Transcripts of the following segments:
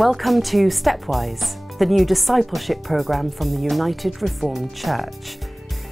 Welcome to Stepwise, the new discipleship programme from the United Reformed Church.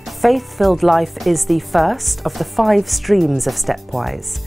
Faith Filled Life is the first of the five streams of Stepwise.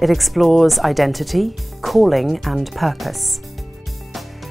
It explores identity, calling, and purpose.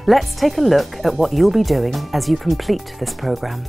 Let's take a look at what you'll be doing as you complete this programme.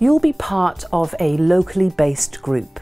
You'll be part of a locally based group.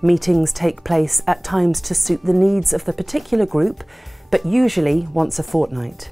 Meetings take place at times to suit the needs of the particular group, but usually once a fortnight.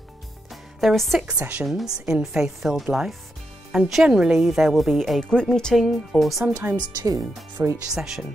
There are six sessions in Faith Filled Life, and generally there will be a group meeting or sometimes two for each session.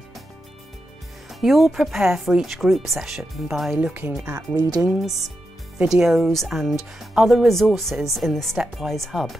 You'll prepare for each group session by looking at readings, videos, and other resources in the Stepwise Hub,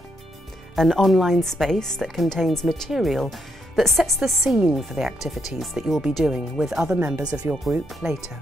an online space that contains material that sets the scene for the activities that you'll be doing with other members of your group later.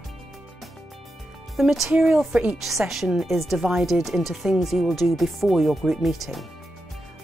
The material for each session is divided into things you will do before your group meeting,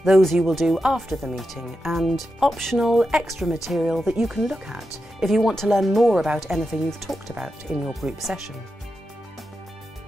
those you will do after the meeting, and optional extra material that you can look at if you want to learn more about anything you've talked about in your group session.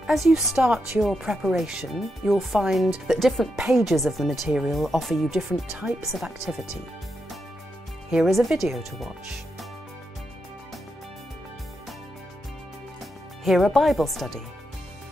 As you start your preparation, you'll find that different pages of the material offer you different types of activity. Here is a video to watch. Hear a Bible study.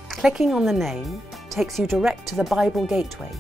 Clicking on the name takes you direct to the Bible Gateway,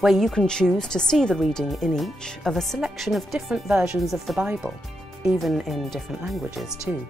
where you can choose to see the reading in each of a selection of different versions of the Bible, even in different languages too.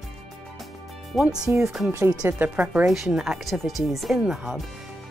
Once you've completed the preparation activities in the Hub,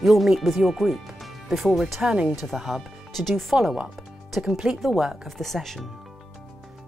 you'll meet with your group before returning to the Hub to do follow-up to complete the work of the session.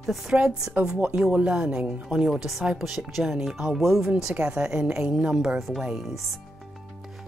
The threads of what you're learning on your discipleship journey are woven together in a number of ways.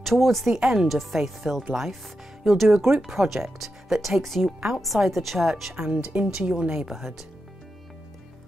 Towards the end of Faith Filled Life, you'll do a group project that takes you outside the church and into your neighbourhood.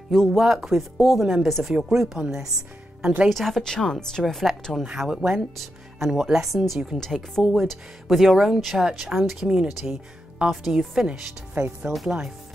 You'll work with all the members of your group on this and later have a chance to reflect on how it went and what lessons you can take forward with your own church and community after you've finished Faith Filled Life.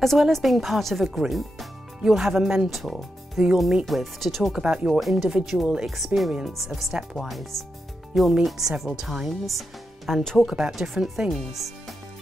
As well as being part of a group, you'll have a mentor who you'll meet with to talk about your individual experience of Stepwise. You'll meet several times and talk about different things.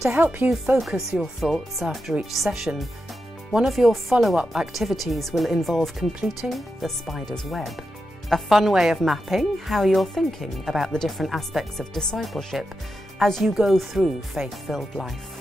To help you focus your thoughts after each session, one of your follow-up activities will involve completing the spider's web. A fun way of mapping how you're thinking about the different aspects of discipleship as you go through faith-filled life.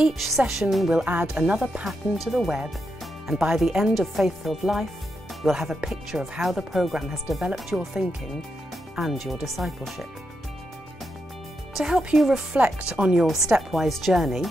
Each session will add another pattern to the web and by the end of Faith Filled Life, you'll have a picture of how the programme has developed your thinking and your discipleship. To help you reflect on your stepwise journey,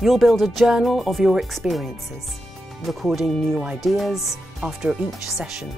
you'll build a journal of your experiences, recording new ideas after each session.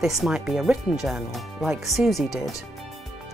This might be a written journal, like Susie did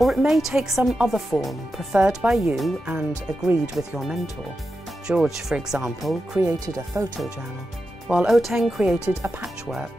or it may take some other form preferred by you and agreed with your mentor. George, for example, created a photo journal, while Oteng created a patchwork.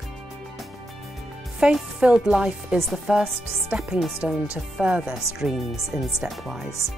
Faith-filled life is the first stepping stone to further streams in Stepwise.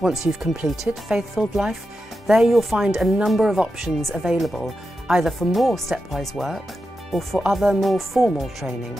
Once you've completed Faith-filled life, there you'll find a number of options available, either for more stepwise work or for other more formal training.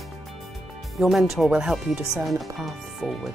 Your mentor will help you discern a path forward.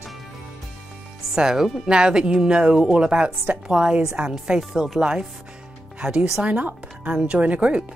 So, now that you know all about Stepwise and Faith Filled Life, how do you sign up and join a group?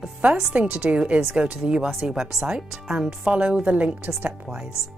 The first thing to do is go to the URC website and follow the link to Stepwise.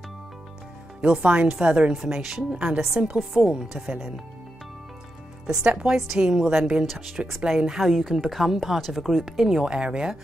You'll find further information and a simple form to fill in. The Stepwise team will then be in touch to explain how you can become part of a group in your area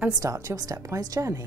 and start your Stepwise journey.